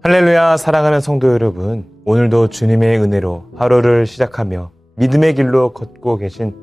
할렐루야 사랑하는 성도 여러분 오늘도 주님의 은혜로 하루를 시작하며 믿음의 길로 걷고 계신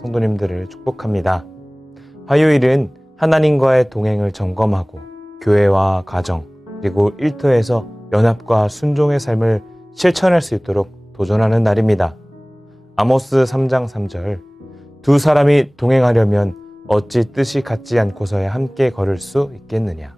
성도님들을 축복합니다. 화요일은 하나님과의 동행을 점검하고 교회와 가정 그리고 일터에서 연합과 순종의 삶을 실천할 수 있도록 도전하는 날입니다. 아모스 3장 3절 두 사람이 동행하려면 어찌 뜻이 같지 않고서야 함께 걸을 수 있겠느냐.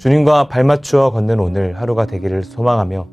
주님과 발맞추어 걷는 오늘 하루가 되기를 소망하며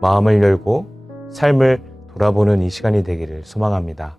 마음을 열고 삶을 돌아보는 이 시간이 되기를 소망합니다.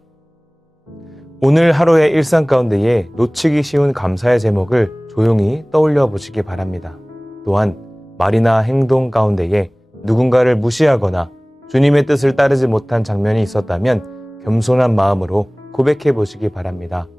오늘 하루의 일상 가운데에 놓치기 쉬운 감사의 제목을 조용히 떠올려 보시기 바랍니다. 또한 말이나 행동 가운데에 누군가를 무시하거나 주님의 뜻을 따르지 못한 장면이 있었다면 겸손한 마음으로 고백해 보시기 바랍니다.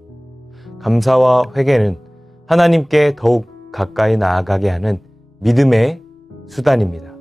감사와 회개는 하나님께 더욱 가까이 나아가게 하는 믿음의 수단입니다.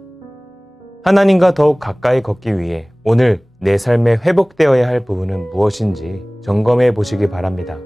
하나님과 더욱 가까이 걷기 위해 오늘 내 삶에 회복되어야 할 부분은 무엇인지 점검해 보시기 바랍니다.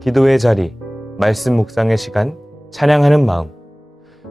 기도의 자리, 말씀 묵상의 시간, 찬양하는 마음,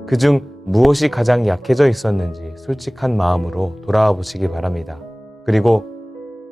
그중 무엇이 가장 약해져 있었는지 솔직한 마음으로 돌아와 보시기 바랍니다. 그리고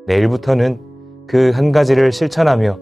내일부터는 그 한 가지를 실천하며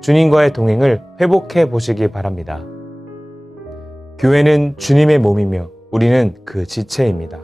주님과의 동행을 회복해 보시기 바랍니다. 교회는 주님의 몸이며 우리는 그 지체입니다.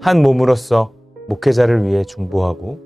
한 몸으로서 목회자를 위해 중보하고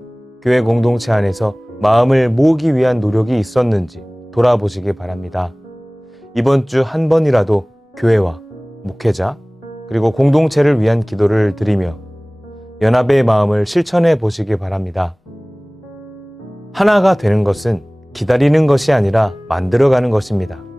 교회 공동체 안에서 마음을 모으기 위한 노력이 있었는지 돌아보시기 바랍니다. 이번 주 한 번이라도 교회와 목회자 그리고 공동체를 위한 기도를 드리며 연합의 마음을 실천해 보시기 바랍니다. 하나가 되는 것은 기다리는 것이 아니라 만들어가는 것입니다.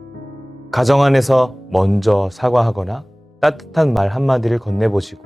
가정 안에서 먼저 사과하거나 따뜻한 말 한마디를 건네보시고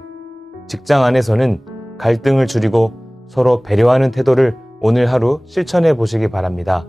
직장 안에서는 갈등을 줄이고 서로 배려하는 태도를 오늘 하루 실천해 보시기 바랍니다.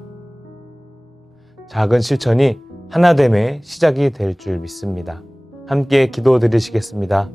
작은 실천이 하나됨의 시작이 될 줄 믿습니다. 함께 기도 드리시겠습니다.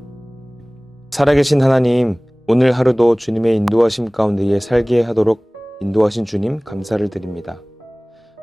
살아계신 하나님, 오늘 하루도 주님의 인도하심 가운데에 살게 하도록 인도하신 주님 감사를 드립니다.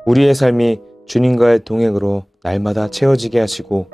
우리의 삶이 주님과의 동행으로 날마다 채워지게 하시고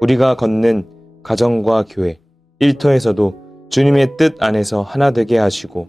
우리가 걷는 가정과 교회, 일터에서도 주님의 뜻 안에서 하나 되게 하시고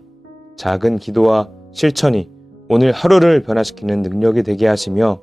작은 기도와 실천이 오늘 하루를 변화시키는 능력이 되게 하시며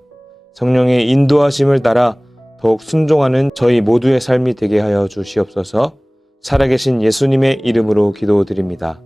성령의 인도하심을 따라 더욱 순종하는 저희 모두의 삶이 되게 하여 주시옵소서 살아계신 예수님의 이름으로 기도드립니다.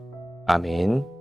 아멘.